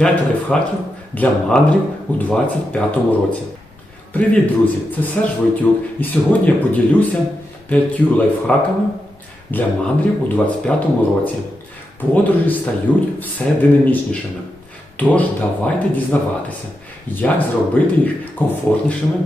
5 лайфхаків для мандрів у 2025 році. Привіт, друзі! Це Серж Войтюк, і сьогодні я поділюся 5 лайфхаками для мандрів у 2025 році. Подорожі стають все динамічнішими. Тож давайте дізнаватися, як зробити їх комфортнішими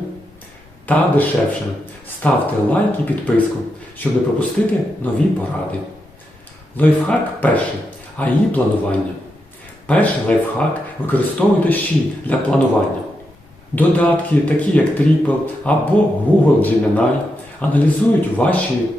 та дешевшими. Ставте лайк і підписку, щоб не пропустити нові поради. Лайфхак перший АІ планування. Перший лайфхак використовуйте щі для планування. Додатки, такі як Triple або Google Gemini, аналізують ваші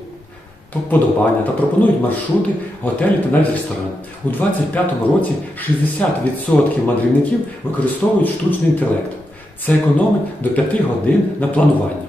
вподобання та пропонують маршрути, готелі та навіть ресторан. У 2025 році 60% мандрівників використовують штучний інтелект. Це економить до 5 годин на планування.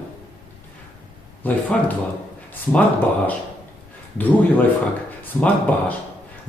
Лайфхак 2. Смарт-багаж. Другий лайфхак смарт-багаж.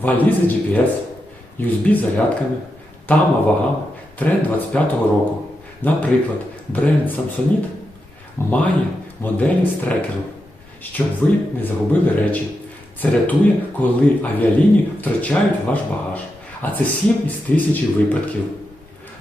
Валізи GPS, USB з зарядками, тама вагами, тренд 25-го року. Наприклад, бренд Samsonite має моделі з трекером, щоб ви не загубили речі. Це рятує, коли авіалінії втрачають ваш багаж. А це 7 із тисячі випадків.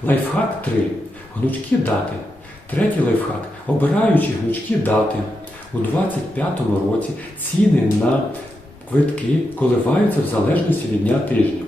Лайфхак 3. Гнучкі дати. Третій лайфхак. Обираючи гнучкі дати. У 2025 році ціни на квитки коливаються в залежності від дня тижня.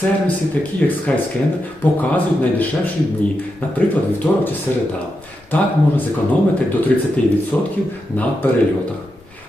Сервіси, такі як Skyscanner, показують найдешевші дні, наприклад, вівторок чи середа. Так можна зекономити до 30% на перельотах.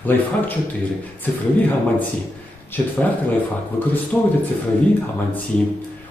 Лайфхак 4. Цифрові гаманці. Четвертий лайфхак. Використовуйте цифрові гаманці.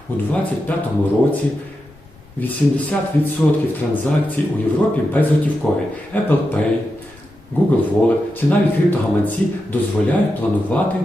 У 2025 році 80% транзакцій у Європі безготівкові. Apple Pay, Google Wallet чи навіть криптогаманці дозволяють планувати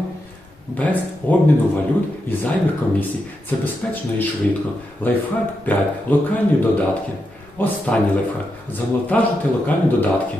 без обміну валют і зайвих комісій. Це безпечно і швидко. Лайфхак 5. Локальні додатки. Останній лайфхак. Завантажити локальні додатки.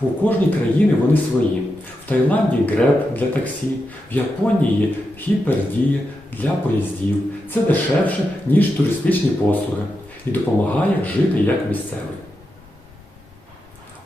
У кожній країні вони свої. В Таїланді Grab для таксі, в Японії Hyperdia для поїздів. Це дешевше, ніж туристичні послуги і допомагає жити як місцевий.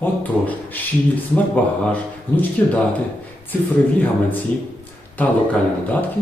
Отож, щі, смарт-багаж, гнучкі дати, цифрові гаманці та локальні додатки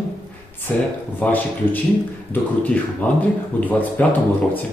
це ваші ключі до крутих мандрів у 2025 році.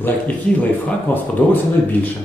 Лайк, який лайфхак вам сподобався найбільше?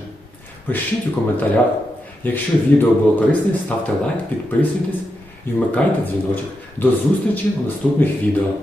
Пишіть у коментарях. Якщо відео було корисне, ставте лайк, підписуйтесь і вмикайте дзвіночок. До зустрічі у наступних відео.